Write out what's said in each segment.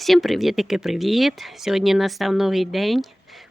Всім привітики, привіт! Сьогодні настав новий день.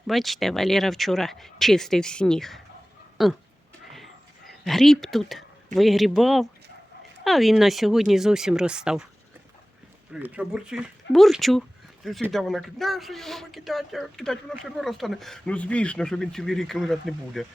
Бачите, Валера вчора чистив сніг. О, гріб тут вигрібав, а він на сьогодні зовсім розстав. Привіт, що бурчиш? Бурчу. Ти завжди вона каже, на що його викидати, кидати, воно все одно розтане. Ну звісно, що він цілий рік лежати не буде.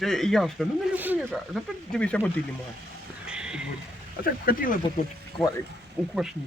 Це ясно, ну не люблю я. Зато дивися, води немає. А так хотіли б тут у квашні.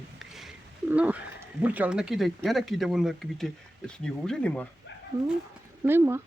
Ну, Бурчали, накидай, я накидав воно квіти снігу, вже нема. ну, нема.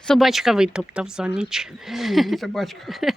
Собачка витоптав за ніч. Ні, не собачка.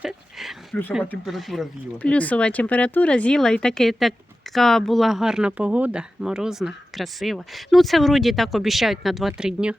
Плюсова температура з'їла. Плюсова температура з'їла і таке, така була гарна погода, морозна, красива. Ну, це вроді так обіцяють на 2-3 дні.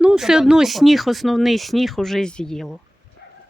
Ну, все одно сніг, основний сніг уже з'їло.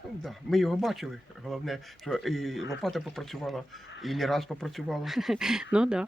Ну, да. Ми його бачили. Головне, що і лопата попрацювала, і не раз попрацювала. Ну да.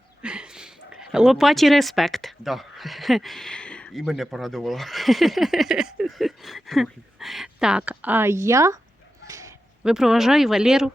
Лопаті респект. Да. І мене порадувало. Так, а я випроважаю Валеру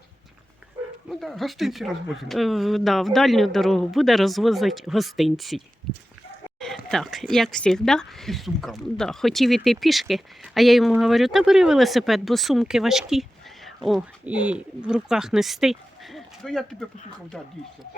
Ну да, гостинці розвозимо. е, да, в дальню дорогу, буде розвозити гостинці. Так, як завжди, Із сумками. да, хотів іти пішки, а я йому говорю, та бери велосипед, бо сумки важкі. О, і в руках нести. Ну я тебе послухав, так, дійсно.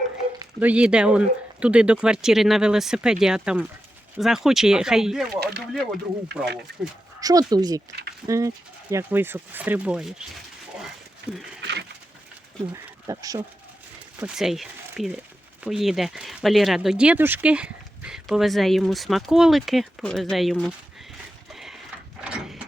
Доїде он туди до квартири на велосипеді, а там захоче, А хай. там вліво, одну вліво, другу вправо. Що тузік? Е, Як високо стрибаєш. Ну, Так що по цей піде, поїде Валіра до дідушки, повезе йому смаколики, повезе йому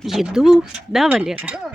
їду, да, Валіра? Да.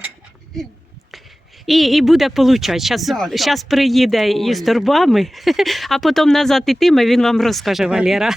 І І, буде получати. Зараз Да, щас. щас приїде Ой. із торбами, а потім назад ітиме, він вам розкаже, Валера,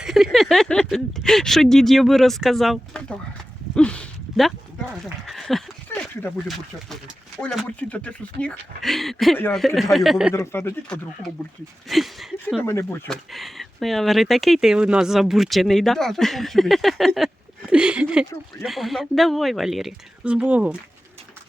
що дід йому розказав. так. Да? Да, да. Як завжди буде бурчати. Оля бурчить те, що сніг, я кидаю, бо він розтане, дід по-другому бурчить. І всі на мене бурчать. Ну, Я говорю, такий ти у нас забурчений, да? Да, забурчений. Я погнав. Давай, Валерій, з Богом.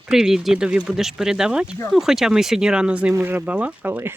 Привіт, дідові будеш передавати. Дякую. Ну, хоча ми сьогодні рано з ним уже балакали.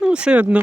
Ну, все одно.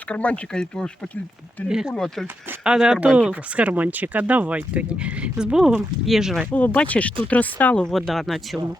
З карманчика і того ж по телефону, а це А, а то з карманчика, давай тоді. З Богом їжджай. О, бачиш, тут розстало вода на цьому.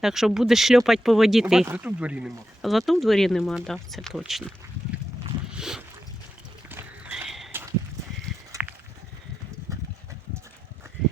Так що будеш шльопати по воді ну, ти. бачите, тут дворі нема. А Зато в дворі нема, да, це точно.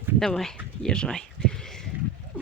Давай, їжджай.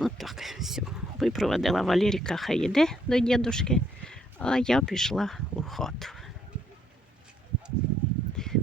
Отак, все. Випроводила Валеріка, хай йде до дідушки, а я пішла у хату.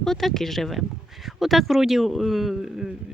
Отак і живемо. Отак вроді е,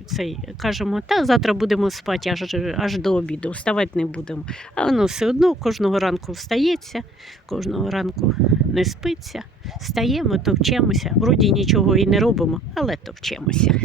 цей, кажемо, та завтра будемо спати аж, аж до обіду, вставати не будемо. А воно все одно кожного ранку встається, кожного ранку не спиться. Стаємо, товчемося. Вроді нічого і не робимо, але товчемося.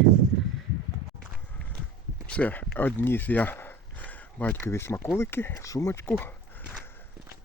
Все, одніс я батькові смаколики, сумочку.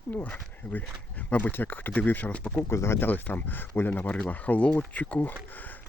Ну, ви, мабуть, як хто дивився розпаковку, здогадались, там Оля наварила холодчику,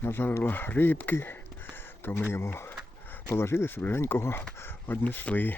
нажарила рибки, то ми йому положили свіженького, однесли.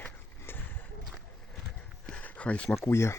Хай смакує.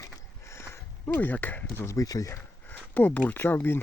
Ну, як зазвичай, побурчав він.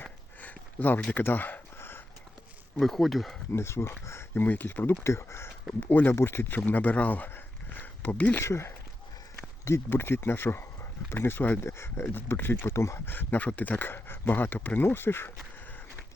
Завжди, коли виходжу, несу йому якісь продукти. Оля бурчить, щоб набирав побільше. Дід бурчить на що принесу, а дід бурчить потім, на що ти так багато приносиш.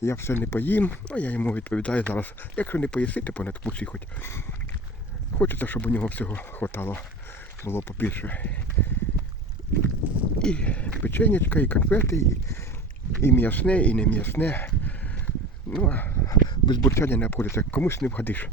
Я все не поїм, а я йому відповідаю зараз, якщо не поїси, то понадкусі хоч. Хочеться, щоб у нього всього хватало, було побільше. І печенячка, і конфети, і, і м'ясне, і не м'ясне. Ну, а без бурчання не обходиться, комусь не вгодиш.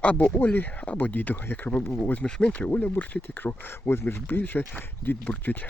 Або Олі, або діду. Якщо візьмеш менше, Оля бурчить, якщо візьмеш більше, дід бурчить.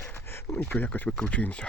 Ну нічого, якось викручуємося.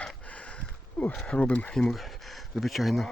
Ну, робимо йому, звичайно,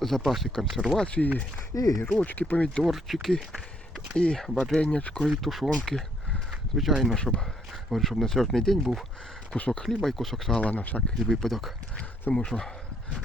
запаси консервації, і гірочки, помідорчики, і варенячко, і тушонки. Звичайно, щоб, щоб на сьогодні день був кусок хліба і кусок сала на всякий випадок. Тому що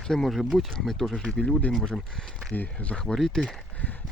це може бути, ми теж живі люди, можемо і захворіти,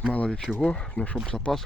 мало ли чого, ну щоб запас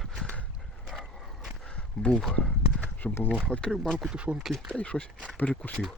був, щоб було. Відкрив банку тушонки та й щось перекусив.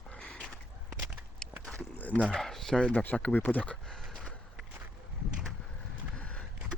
на, на всякий випадок.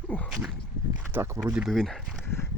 Ну, так, вроді би він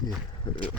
і е,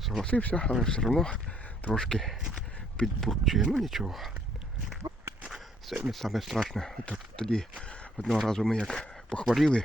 согласився, але все одно трошки підбурчує. Ну нічого. Це не саме страшне. Тоді одного разу ми як похворіли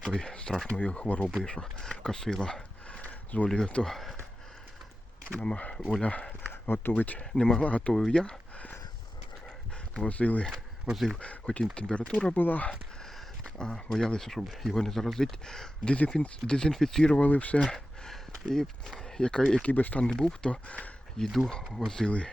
тою страшною хворобою, що косила з Олею, то мама Оля готувати не могла, готував я. Возили, возив, хоч і температура була, а боялися, щоб його не заразити. Дезінфіцірували все. І який би стан не був, то їду возили.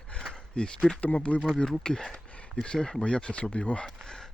І спиртом обливав і руки, і все, боявся, щоб його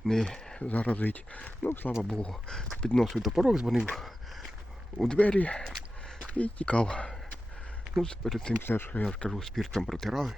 не заразити. Ну, слава Богу, підносив до порог, дзвонив у двері і тікав. Ну, перед цим все, що я кажу, спиртом протирали.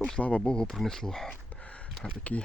Ну, слава Богу, пронесло. А такі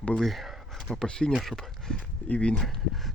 були опасіння, щоб і він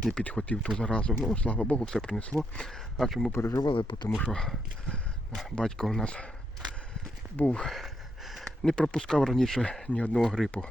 не підхватив ту заразу. Ну, слава Богу, все принесло. А чому переживали? Тому що батько у нас був, не пропускав раніше ні одного грипу.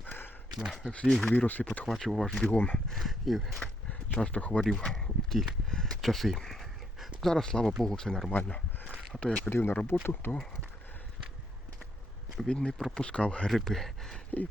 Всі віруси підхвачував аж бігом і часто хворів в ті часи. Зараз, слава Богу, все нормально. А то як ходив на роботу, то він не пропускав грипи. І,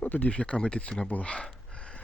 ну тоді ж яка медицина була.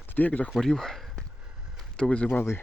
Тоді як захворів, то визивали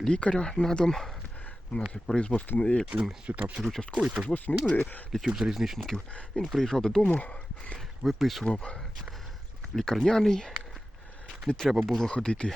лікаря на дом. У нас як производственний, як він читав участковий, производственний, ну, лічив залізничників. Він приїжджав додому, виписував лікарняний. Не треба було ходити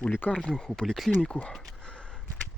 у лікарню, у поліклініку.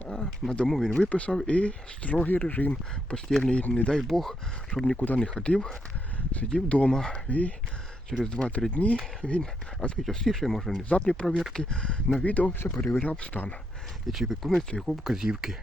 А на дому він виписав і строгий режим постільний, не дай Бог, щоб нікуди не ходив, сидів вдома. І через 2-3 дні він, а то й частіше, може, внезапні провірки, навідувався, перевіряв стан. І чи виконуються його вказівки.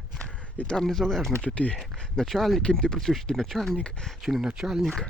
І там незалежно, чи ти начальник, ким ти працюєш, чи ти начальник, чи не начальник.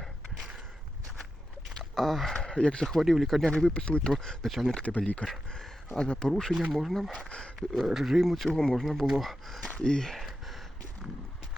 А як захворів, лікарняний виписали, то начальник тебе лікар. А за порушення можна е, режиму цього можна було і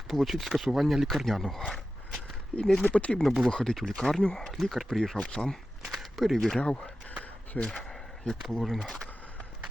отримати скасування лікарняного. І не, не потрібно було ходити у лікарню. Лікар приїжджав сам, перевіряв все як положено.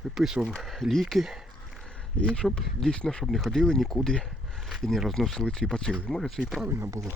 Виписував ліки. І щоб дійсно щоб не ходили нікуди і не розносили ці бацили. Може це і правильно було.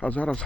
А зараз,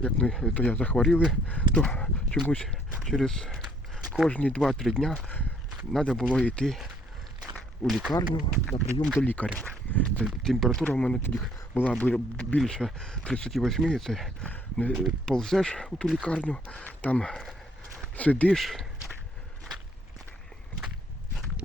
як ми то я захворіли, то чомусь через кожні 2-3 дня треба було йти у лікарню на прийом до лікаря. Температура в мене тоді була більше 38, це не ползеш у ту лікарню, там сидиш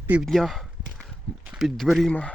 півдня під дверима.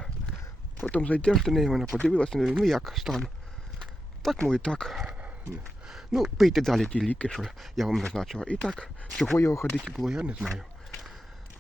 Потім зайдеш до неї, вона подивилася ну як стан? Так, мов і так. Ну, пийте далі ті ліки, що я вам назначила. І так, чого його ходити було, я не знаю.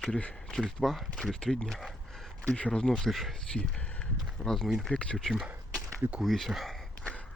Через, через два, через три дні більше розносиш ці разну інфекцію, чим лікуєшся.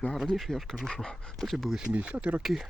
Ну, а раніше я ж кажу, що ну, це були 70-ті роки.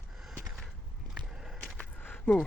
Ну,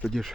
тоді ж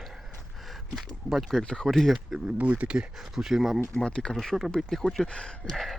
батько як захворіє, були такі случаї, мати каже, що робити, не хоче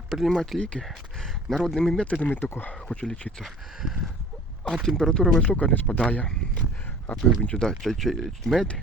приймати ліки. Народними методами тільки хоче лічитися. А температура висока не спадає. А пив він сюди чай, чай, мед,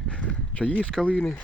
чаї з калини.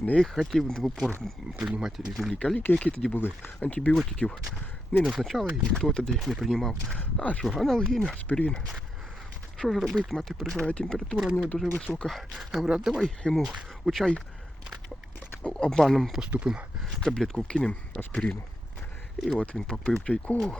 Не хотів в упор приймати різні ліки. А ліки, які тоді були, антибіотиків не назначали, ніхто тоді не приймав. А що, аналогін, аспірин. Що ж робити, мати переживає, температура в нього дуже висока. Я говорю, давай йому у чай обманом поступимо, таблетку вкинемо аспірину. І от він попив чайку.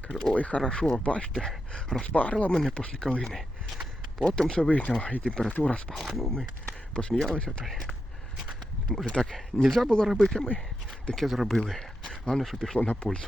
Каже, ой, хорошо, бачите, розпарила мене після калини. Потім все вигнала і температура спала. Ну, ми посміялися. Може так не можна було робити, а ми таке зробили. Головне, що пішло на пользу.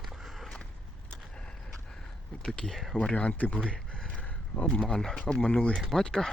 От такі варіанти були. Обман. Обманули батька.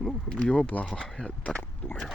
Ну, його благо, я так думаю.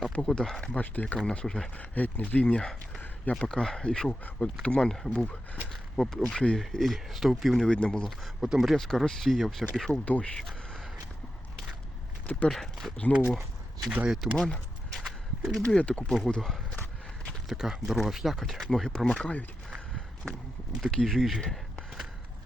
А погода, бачите, яка у нас вже геть не зимня. Я поки йшов, от туман був об і стовпів не видно було. Потім різко розсіявся, пішов дощ. Тепер знову сідає туман. І люблю я таку погоду. Така дорога слякоть, ноги промокають у такій жижі.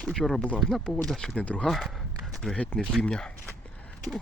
Вчора була одна погода, сьогодні друга, вже геть не зимня. Ну,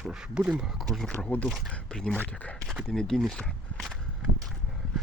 що ж, будемо кожну прогоду приймати, як куди не дінешся.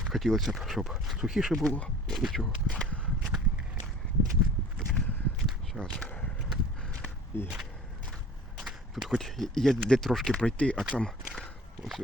Хотілося б, щоб сухіше було, ну, нічого. Зараз. І тут хоч є де трошки пройти, а там ось,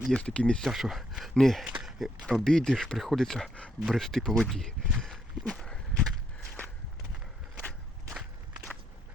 є такі місця, що не обійдеш, приходиться брести по воді.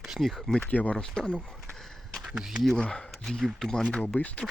Сніг миттєво розтанув, з'їла, з'їв туман його швидко.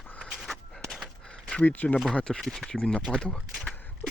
Швидше, набагато швидше, ніж він нападав.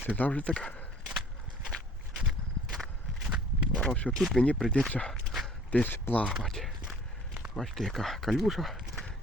Це завжди так. А ось тут мені прийдеться десь плавати. Бачите, яка калюжа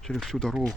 через всю дорогу.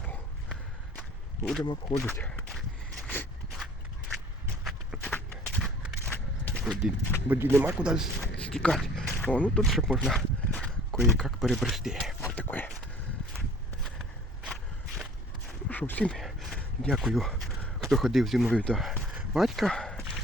Будемо обходити. Воді, воді нема куди стікати. О, ну тут ще можна кое-как перебрести. Ось таке. Ну що, всім дякую, хто ходив зі мною до батька,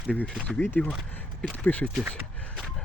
дивився це відео. Підписуйтесь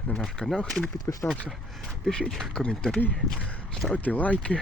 на наш канал, хто не підписався. Пишіть коментарі, ставте лайки.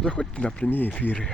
Заходьте на прямі ефіри.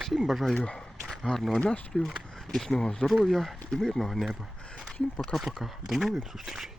Всім бажаю гарного настрою, міцного здоров'я і мирного неба. Всім пока-пока. До нових зустрічей.